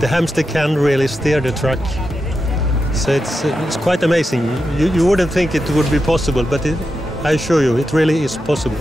the hamster can really steer the truck. So it's, it's quite amazing. You, you wouldn't think it would be possible, but it, I assure you, it really is possible.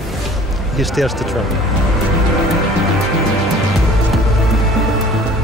He steers the truck.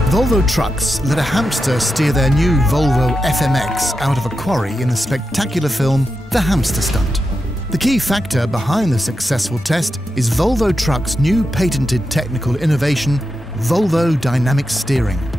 Volvo Trucks let a hamster steer their new Volvo FMX out of a quarry in the spectacular film The Hamster Stunt. The key factor behind the successful test is Volvo Trucks' new patented technical innovation, Volvo Dynamic Steering.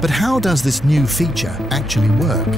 But how does this new feature actually work?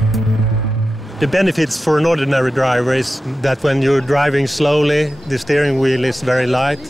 The benefits for an ordinary driver is that when you're driving slowly, the steering wheel is very light,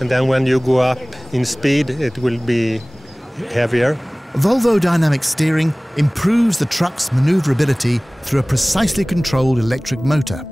and then when you go up in speed, it will be heavier. Volvo Dynamic Steering improves the truck's maneuverability through a precisely controlled electric motor.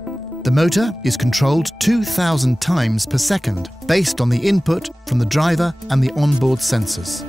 The motor is controlled 2,000 times per second based on the input from the driver and the onboard sensors.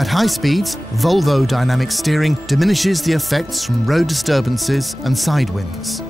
At high speeds, Volvo Dynamic Steering diminishes the effects from road disturbances and side winds.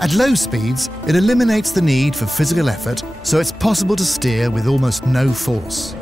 At low speeds, it eliminates the need for physical effort, so it's possible to steer with almost no force.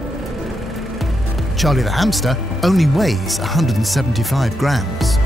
Charlie the hamster only weighs 175 grams.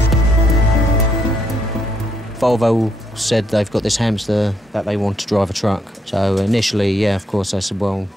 Volvo said they've got this hamster that they want to drive a truck. So initially, yeah, of course, I said, well,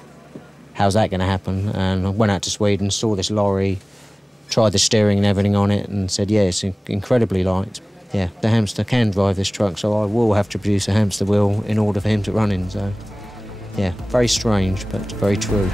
how's that going to happen? And I went out to Sweden, saw this lorry, tried the steering and everything on it, and said, yeah, it's incredibly light. Yeah, the hamster can drive this truck, so I will have to produce a hamster wheel in order for him to run in. So, yeah, very strange, but very true.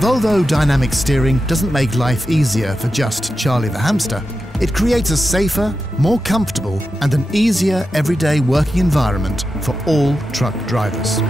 Volvo Dynamic Steering doesn't make life easier for just Charlie the hamster. It creates a safer, more comfortable, and an easier everyday working environment for all truck drivers.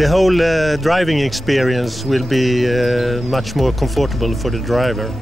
The whole uh, driving experience will be uh, much more comfortable for the driver,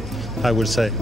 I would say.